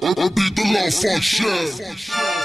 I beat the law for sure.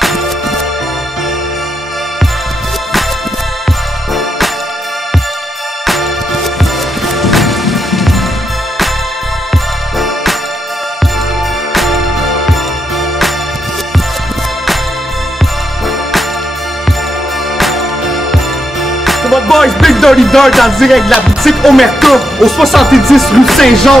Boys Big Dirty Dirt en direct de la boutique Omerta au 70 rue Saint-Jean.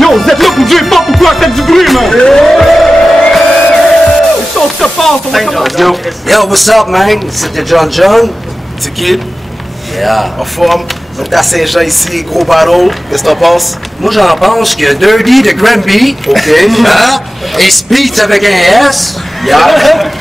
Yo, vous êtes là pour jouer pas pourquoi faites du bruit, man! Les choses se passent, on va commencer. Yo, yo, what's up, man? C'était John John. Petit kid, Yeah. en forme. On est à Saint-Jean ici, gros battle. Qu'est-ce que t'en penses? Moi, j'en pense que Dirty de Granby. Ok. Hein? Et Speed avec un S. Yeah.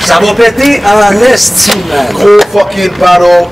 Ça va péter en estime, man. Gros fucking battle.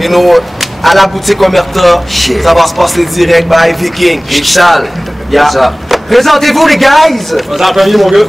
You know, à la boutique Omerta. Shit. Ça va se passer direct by Viking. Et sale. Yeah. Ça. Présentez-vous, les guys! Vas-y en premier, mon gars.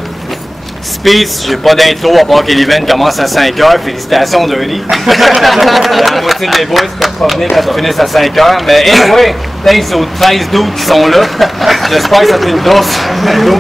Space, j'ai pas d'intro à part que l'event commence à 5h. Félicitations, Dirty. La moitié des boys peuvent pas venir quand on finisse à 5h. Mais anyway, thanks aux 13 12 qui sont là. J'espère que ça fait une dose.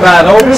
Man.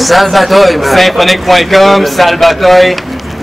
Symphonique.com, bataille.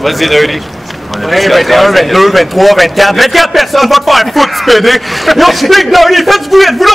Vas-y, Dirty. 21, 22, 23, 24. 24 personnes, va te faire foutre, tu pédé! Yo, je suis Big Dirty, faites du bruit, êtes-vous là?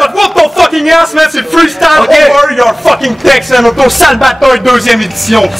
Ça te ton fucking ass, man, c'est freestyle over your fucking text, man, auto sale bataille, deuxième édition.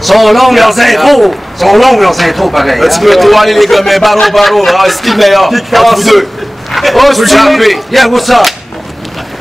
Sont longues leurs intros. Sont longues leurs intros, pareil. Là, tu peux trop aller les gars, mais battle, battle. Ah, c'est qui le meilleur? Qui commence? vous deux. Oh, jumper. Yeah, what's up?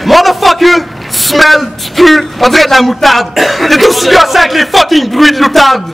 Motherfucker, smell, tu pues, on dirait de la moutarde. T'es aussi gossant avec les fucking bruits de moutarde.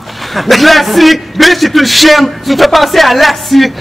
Lassie, bitch, c'est une chienne, tu me fais penser à Lassie.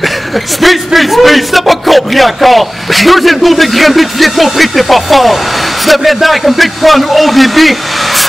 Speed, speed, speed, tu t'as pas compris encore. Deuxième tour de Grimby qui vient de montrer que t'es pas fort. Tu devrais die comme Big Pun ou ODB.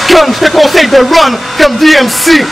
Tu je te conseille de run comme DMC.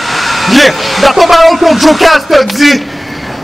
Yeah, dans ton ballon contre Joe Cass, t'as dit...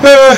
Euh,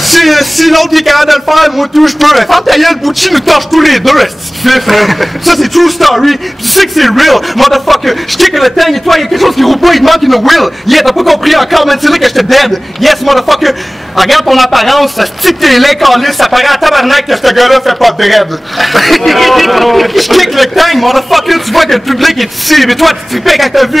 si, si l'autre est capable de le faire, moi tout, je peux. Ferme ta gueule, Gucci nous torche tous les deux, que fais? Ça, c'est true story. Tu sais que c'est real, motherfucker. Je kick le thing et toi, il y a quelque chose qui roule pas, il te manque une will. Yeah, t'as pas compris encore, man, c'est là que j'étais dead. Yes, motherfucker. Regarde ton apparence, ça se que t'es laid, calice, ça paraît à tabarnak que ce gars-là fait pas de dread. Je kick le thing, motherfucker, tu vois que le public est ici. Mais toi, tu te quand t'as vu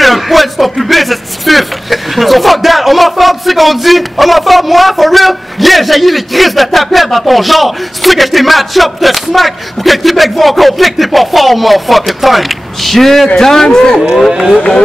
un poil sur ton public, c'est que fif. So fuck that, homophobe, tu sais qu'on dit? Homophobe, moi, for real? Yeah, j'ai les crises de tapette dans ton genre. C'est pour ça que je t'ai match-up, te smack, pour que le Québec voit en complet que t'es pas fort, motherfucker, time. Shit, time!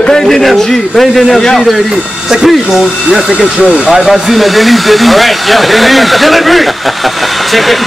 Ben d'énergie, ben d'énergie, Dirty. C'est qui? Yeah, c'est quelque chose. Allez, vas-y, mais délivre, délivre. Alright, yeah. Délivre. Check it.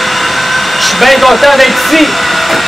Je suis bien content d'être ici.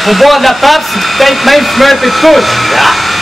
Pour boire de la pape, c'est peut-être même fumer un peu de couche.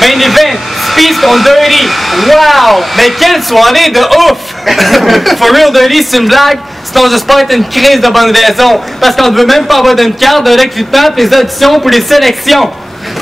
Main event, Speed contre Dirty. Wow! Mais quelle soirée de ouf! For real, Dirty, c'est une blague. Sinon, j'espère être une crise de bonne raison. Parce qu'on ne veut même pas avoir d'une carte de recrutement pour les auditions pour les sélections.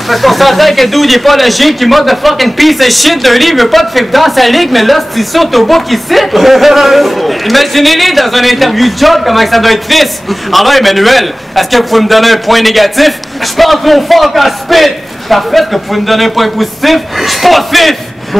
Parce qu'on s'entend que Dude il est pas logique, il mode de fucking piece of shit, Dirty, il veut pas de faire dans sa ligue, mais là, c'est ça, au bout qui cite. Imaginez-les dans un interview de job, comment ça doit être triste. Alors, Emmanuel, est-ce que vous pouvez me donner un point négatif? Je parle trop fort quand je spit. Parfait, que vous pouvez me donner un point positif? Je suis pas fif.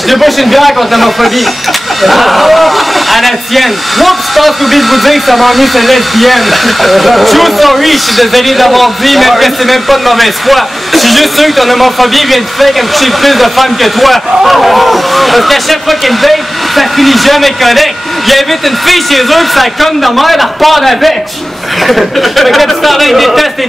Je débouche une bière contre l'homophobie. À la tienne. Oups, je pense de vous dire que ça m'ennuie c'est lesbienne. True story, je suis désolé d'avoir dit, même que c'est même pas de mauvaise foi. Je suis juste sûr que ton homophobie vient de faire qu'elle coucher plus de femmes que toi. Parce qu'à chaque fois qu'il me date, ça finit jamais correct. Il invite une fille chez eux pis ça conne de merde, elle repart avec. Fait que là, tu t'en des tests, des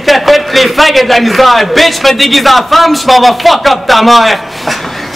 tapettes, pis les fags et de la misère. Bitch, je me déguise en femme, je m'en vais fuck up ta mère.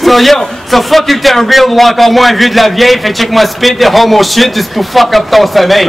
So yo, so fuck you t'es un real ou encore moins un vieux de la vieille, fait check moi spit des homo shit juste pour fuck up ton sommeil.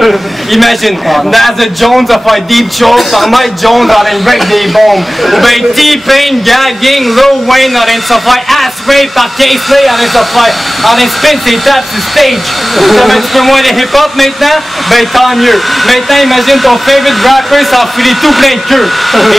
Imagine, Nazar Jones a fait deep choke par Mike Jones en train de break des bombes. Ou ben T-Pain gagging Lil Wayne en train de se ass rape par K-Slay en train de se faire, en train de spin ses tapes sur stage. T'as un petit peu moins de hip-hop maintenant? Ben tant mieux. Maintenant imagine ton favorite rapper s'enfiler tout plein de queue.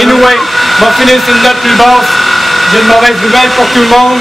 Anyway, on va finir sur une note plus basse. J'ai une mauvaise nouvelle pour tout le monde.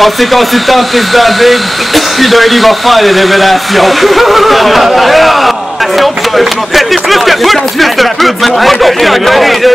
On s'est consulté en prise David, puis Dirty va faire les révélations. T'es plus que toi, tu fils de pute.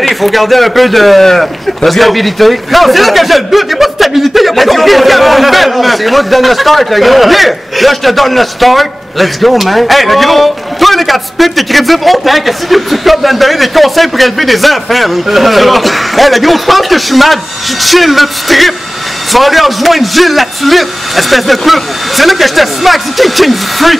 Il faut garder un peu de stabilité. Non, c'est là que j'ai le but. Y'a pas de stabilité, y'a pas de Let's go, stabilité à mon belle, man. C'est moi qui donne le start, le gars. Yeah. Là, je te donne le start. Let's go, man. Hey, le gros, toi, quand tu spits, t'es crédible autant que si tu copes dans le donner des conseils pour élever des enfants. hey, le gros, tu penses que je suis mad? Je suis chill, là, tu tripes. Tu vas aller rejoindre Gilles la tulipe, espèce de pute. C'est là que je te smack, c'est King King du free.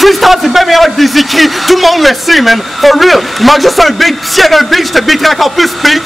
Freestyle, c'est bien meilleur que des écrits. Tout le monde le sait, man. For real. Il manque juste un beat. Puis s'il y avait un beat, je te beatrais encore plus beat.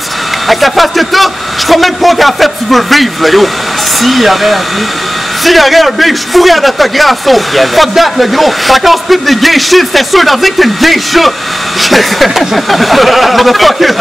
Avec la face que t'as, je crois même pas qu'en fait tu veux vivre, le gros. S'il y avait un beat. S'il y aurait un big, je pourrais en autographe, ça. Fuck that, le gros. T'as encore spit des gay shit, c'était sûr d'en dire que t'es une gay chat. Motherfucker.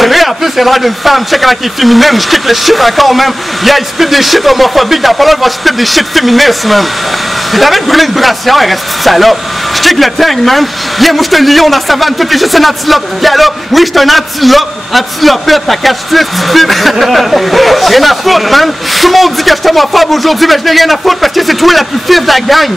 C'est vrai, en plus, il a l'air d'une femme. Check quand il est féminine. Je kick le shit encore, même. Yeah, il spit des shit homophobiques. Dans pas là, il va spit des shit féministes, en train de brûler une brassière, reste salope? Je kick le tang, man. Yeah, moi, je suis un lion dans la savane. Toi, t'es juste un antilope qui galope. Oui, je suis un antilope. Antilopette, ta cache-tu, petite Rien à foutre, man. Tout le monde dit que je suis homophobe aujourd'hui, mais je n'ai rien à foutre parce que c'est toi la plus fif de la gang.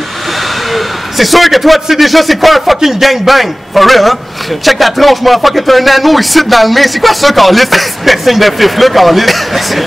C'est sûr que toi, tu sais déjà c'est quoi un fucking gangbang. For real, hein? Check ta tronche, motherfucker, t'as un anneau ici dans le nez. C'est quoi ça, Carlis, ce petit piercing de fif-là, Carlis?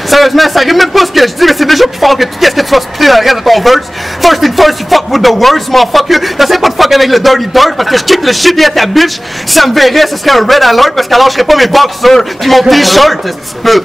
Sérieusement, ça arrive même pas ce que je dis, mais c'est déjà plus fort que tout qu'est-ce que tu vas splitter dans le reste de ton verse? First thing first, you fuck with the words, motherfucker. T'essaies pas de fuck avec le dirty dirt parce que je kick le shit à ta bitch. Si ça me verrait, ce serait un red alert parce qu'alors je serais pas mes boxers pis mon t-shirt, ce petit peu.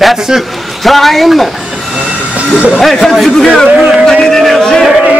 That's it. Time! Hey, faites du bruit un peu, donnez d'énergie!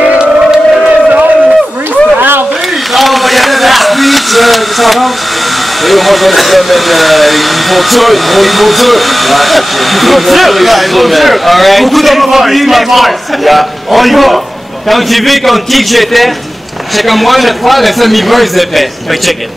Et moi, je vais te donner une voiture, une voiture. Beaucoup d'homophobie, mais On y va. Quand j'ai vu contre qui que j'étais, j'étais comme moi, je vais te faire le semi-verse épais. Fait check it.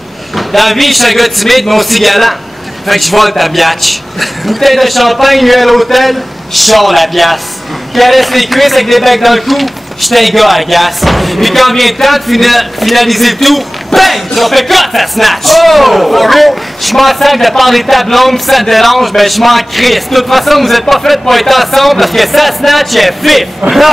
Dans la vie, je suis un gars timide, mais aussi galant. Fait que je vole ta biatch. Bouteille de champagne, nuit à l'hôtel, je sors la pièce. Caresse les cuisses avec des becs dans le cou, j'étais un gars à gasse. Puis quand vient le temps de fina- finaliser tout, bang! J'en fais quoi, ça snatch! Oh! Je m'en sac de parler de ta blonde, pis ça te dérange, ben je m'en crisse. De toute façon, vous êtes pas fait pour être ensemble parce que ça snatch est fif! non,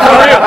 for real!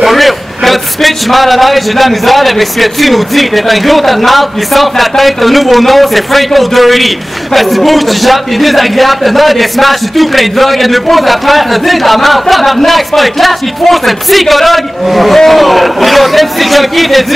For real! Quand tu spitches, je suis mal à l'aise, j'ai de la misère avec ce que tu nous dis. T'es un gros tas de marde, pis la tête, ton nouveau nom c'est Franco Dirty. Parce que tu bouges, tu jappes, t'es désagréable, t'as l'air des smash, c'est tout plein de drogue, elle ne pose à faire, t'as dit ta merde, tabarnak, c'est pas un clash qu'il te faut, c'est un psychologue. Oh! Puis l'autre MC Junkie t'a dit,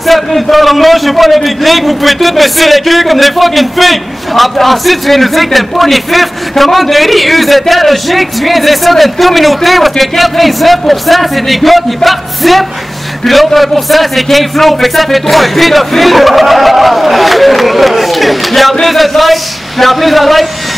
ça pris le temps moi, je suis pas la big league, vous pouvez tous me sucer le comme des fucking filles. En- Ensuite, tu viens nous dire que t'aimes pas les fifs. Comment Dirty use de ta logique? Tu viens dire ça d'une communauté parce que 99% c'est des gars qui participent. Puis l'autre 1% c'est qu'un flow, fait que ça fait toi un pédophile. Puis en plus de ça, puis en plus de ça,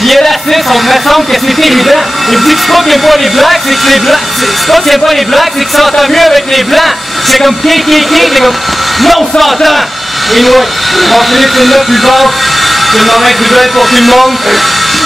il est raciste, on me semble que c'est évident. Il me dit que c'est pas qu'il pas les blacks, c'est que les blacks, c'est pas qu'il aime pas les blacks, c'est qu'il s'entend mieux avec les blancs. C'est comme qui, qui, qui, c'est comme, non, on s'entend. Et nous, on finit une note plus basse, c'est une mauvaise nouvelle pour tout le monde.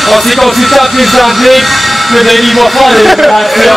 On s'est consulté en plus d'anglais, que Denis va faire les révélations.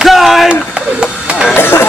Time!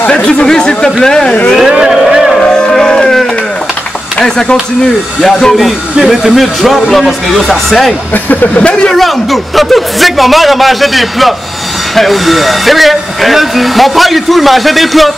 Faites du bruit, s'il te plaît! Hey, ça continue! Yeah, Dirty, mets tes mille drop là parce que yo, ça saigne. Baby around, dude. Tantôt, tu disais que ma mère, elle mangeait des plats. C'est vrai. Mon père et tout, il mangeait des plats.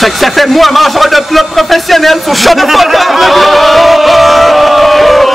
Fait que ça fait de moi un mangeur de plats professionnel sur fuck up.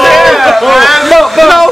Yeah. Non, non.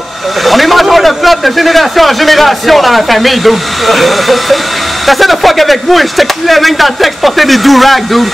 On est mangeur de plats de génération en génération dans la famille, dude. T'essaies de fuck avec moi et je te crie la main dans le texte porter des do-rags, dude.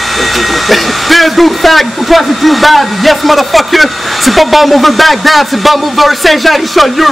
T'es un dude fag, pour toi c'est too bad. Yes, motherfucker. C'est pas Bomb Over Baghdad, c'est Bomb Over Saint-Jean-Richelieu.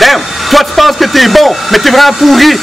Damn, toi tu penses que t'es bon, mais t'es vraiment pourri.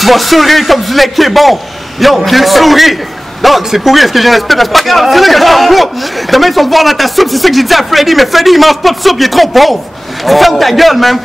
Tu vas sourire comme du lait qui est bon. Yo, t'es souris. Non, c'est pourri, est-ce que j'ai un espèce C'est pas grave, c'est là que je t'en vois. Demain, ils vont te voir dans ta soupe, c'est ça que j'ai dit à Freddy, mais Freddy, il mange pas de soupe, il est trop pauvre. Ferme ta gueule, même.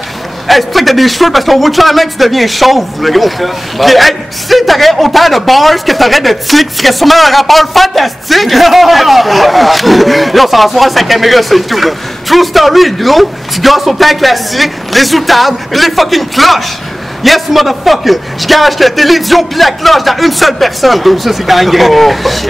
Hey, c'est pour ça que t'as des cheveux parce qu'on voit clairement que tu deviens chauve, le gros. Puis, hey, si t'aurais autant de bars que t'aurais de tics, tu serais sûrement un rappeur fantastique. Là, on s'en soir sa caméra, c'est tout, là. True story, gros, tu gosses autant classique, les outardes, les fucking cloches. Yes, motherfucker! Je gage que t'es l'idiot pis la cloche dans une seule personne. Donc ça, c'est quand même grand.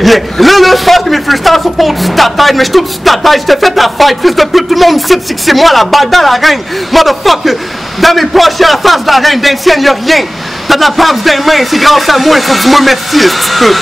Yeah. Là, là, je pense que mes freestyles sont pas au-dessus de ta tête, mais je suis au-dessus de ta tête. Je te fais ta fête, fils de pute. Tout le monde ici sait que c'est moi la balle dans la reine. Motherfucker! Dans mes poches, y'a la face de la reine. Dans le ciel, y'a rien. T'as de la pape dans les mains, c'est grâce à moi. Faut que dis-moi merci, tu peux?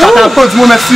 T'entends pas, dis-moi merci.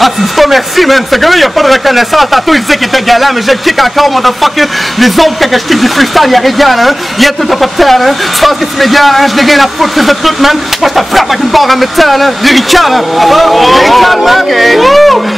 Ah, tu dis pas merci, man. Ce gars-là, il a pas de reconnaissance. Tantôt, il disait qu'il était galant, mais je le kick encore, motherfucker. Les autres, quand je kick du freestyle, il y a rien hein. Il y a tout, t'as pas de talent. Tu penses que tu m'égales, hein? Je rien à foutre, fils de pute, man. Moi, je te frappe avec une barre à métal, hein. Lyrical, hein. Lyrical, man.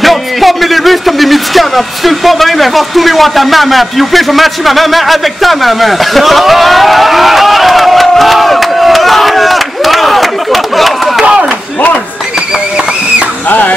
Yo, tu popes mes lyrics comme des médicaments. Tu files pas bien, mais va retourner voir ta maman. Puis au pire, je vais matcher ma maman avec ta maman.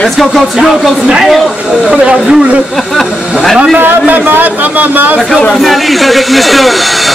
Est-ce qu'on continue, on continue pas? On est rendu où, là? Maman, maman, ta maman. Fait qu'on finalise avec Mr.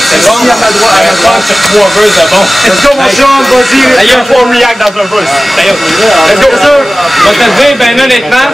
C'est bon, à ma droite, à ma droite, sur trois verses, c'est bon. Let's go, mon Sean, vas-y. D'ailleurs, faut react dans un verse. D'ailleurs, let's go, sir. Je vais te le dire, ben honnêtement.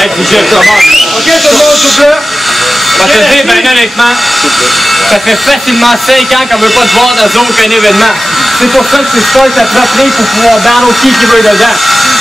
Hey, puis je commence. OK, tout le monde, s'il vous plaît. Je vais te le dire, ben honnêtement. Ça fait facilement 5 ans qu'on veut pas te voir dans aucun événement. C'est pour ça que tu sport t'approprier pour pouvoir battre qui qui veut dedans.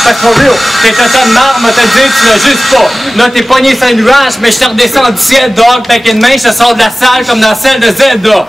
Real, t'es un tas de marre, moi te dire, tu l'as juste pas. Là, t'es pogné sur un nuage, mais je te redescends du ciel, dog, une main, je te sors de la salle comme dans celle de Zelda.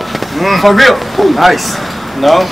For real. Nice. Non?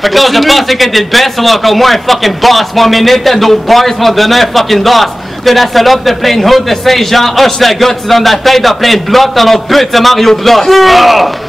Fait que là, je pensais que t'es le best, ou encore moins un fucking boss. Moi, mes Nintendo Bars m'ont donné un fucking boss. T'es la salope de plein de hood de Saint-Jean, hoche la gotte, tu donnes la tête dans plein de blocs, t'en as but, c'est Mario Bros.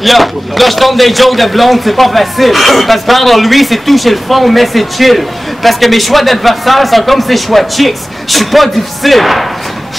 Yo, là, je tombe des jokes de blonde, c'est pas facile. Parce que pardon, lui, c'est toucher le fond, mais c'est chill. Parce que mes choix d'adversaires sont comme ses choix chicks. Je suis pas difficile.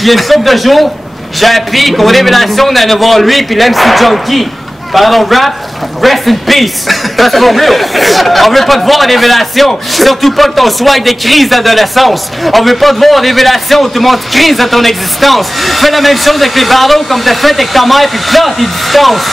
Il y a une couple de jours, j'ai appris qu'aux révélations, on allait voir lui puis l'MC Junkie. Pardon, rap, rest in peace. That's for real. On veut pas te voir en révélation. Surtout pas que ton swag des crises d'adolescence. On veut pas te voir en révélation où tout le monde crise de ton existence. Fais la même chose avec les barreaux comme t'as fait avec ta mère puis plante tes distances.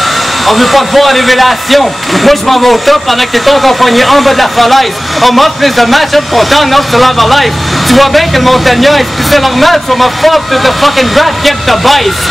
On veut pas te voir en révélation. Moi, je m'en vais au top pendant que t'es ton compagnie en bas de la falaise. On m'offre plus de match-up qu'on t'en offre sur Lava Life. Tu vois bien que le montagnard est c'est normal, me fuck to the fucking rap kept the baisse.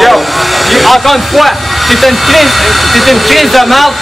Yo, encore une fois, c'est une crise, une crise de marde.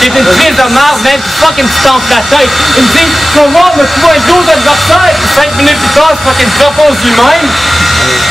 C'est une crise de marde, même tu fucking tu t'enfles la tête. Il me dit, voir, me trouver un dos adversaire, puis cinq minutes plus tard, fucking propose lui-même.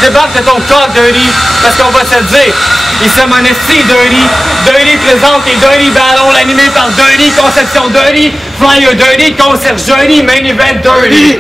Débarque de ton corps, Dirty, parce qu'on va se le dire. Il se mon esti, Dirty. Dirty présente les Dirty Ballons, animé par Dirty, conception Dirty, flyer Dirty, concert Dirty, main event Dirty.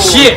Shit.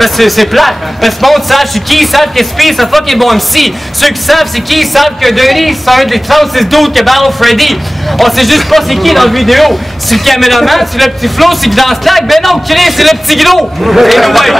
Parce que c'est plate. Parce que le monde savent suis qui, ils savent que Speed, c'est fucking bon MC. Ceux qui savent c'est qui, ils savent que Dirty, c'est un des 36 dudes que Battle Freddy. On sait juste pas c'est qui dans la vidéo. C'est le caméraman, c'est le petit flow, c'est qui dans Slack. Ben non, Chris, c'est le petit gros. Anyway,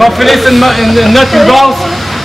on finit sur une, une- une note plus basse.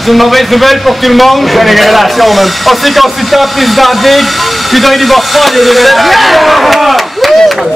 C'est une mauvaise nouvelle pour tout le monde. C'est les révélations, man. On sait qu'on s'est le président Big, puis Dirty va faire des révélations.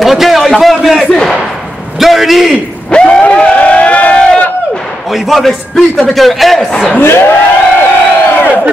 OK, on y va Dirty. On y va avec Speed avec un S. Yeah!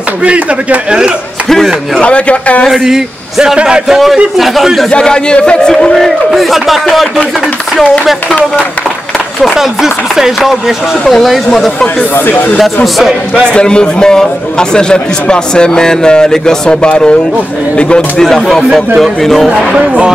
Speed avec un S. Speed avec un S. Ça rentre Il a gagné. Faites du bruit. Salvatore, deuxième édition. Omerta, man. 70 rue Saint-Jean. Viens chercher ton linge, motherfucker. That's what's up. C'était le mouvement à Saint-Jean qui se passait, man. Euh, les gars sont battle. Les gars disent des affaires fucked up, you know.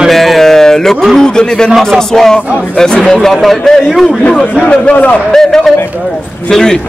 Mais euh, le clou de l'événement ce soir, euh, c'est mon gars. Hey, you, you, you, le gars là. Hey, hey, oh. C'est lui.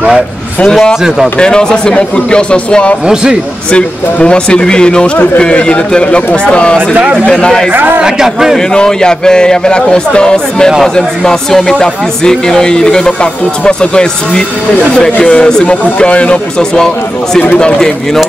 Ouais. Pour moi, et non, ça c'est mon coup de cœur ce soir. Moi aussi. C'est, pour moi, c'est lui, you know, je trouve qu'il est le, le constant, c'est lui qui était nice. La capine. You know, il y avait, il y avait la constance, mais troisième dimension, métaphysique, you know, il, le gars il va partout, tu vois, ce gars est sweet. Fait que c'est mon coup de cœur, you know, pour ce soir, c'est lui dans le game, you know.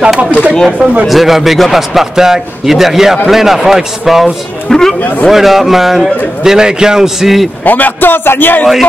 Pas. Dire un big up à Spartak. Il est derrière plein d'affaires qui se passent. Word up, man. Délinquant aussi. Omerta, ça niaise Ouais,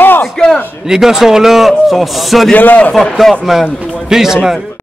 Les gars sont là, sont solides, fucked up, man. Peace, man.